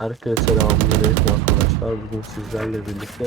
Herkese selamünaleyküm arkadaşlar. Bugün sizlerle birlikte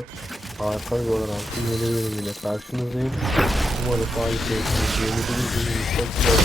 harika bir Valorant'ın yeni bölümüyle karşınızdayım. Umarım fail seyirciniz yeni bir bölümü çok güzel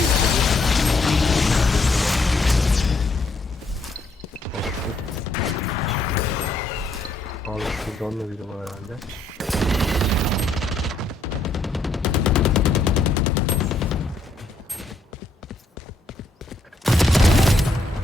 şuradan da biri var herhalde.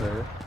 Evet.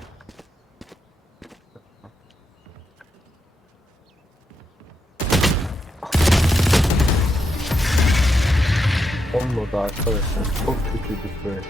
Olmadı arkadaşlar. Çok kötüydük böyle.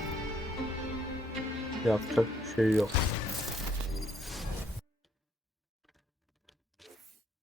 Yapacak bir şey yok.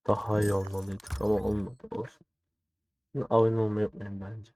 Daha iyi olmalıydık ama olmadı. Olsun. Abone olmayı unutmayın bence.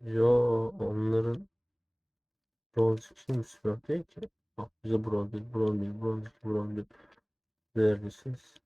Yo onların bronz için bir sürü değil ki. Bak bize bronz değil, bronz değil, bronz bronz misiniz?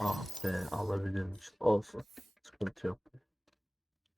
Ah be alabilirmiş. Olsun. Sıkıntı yok.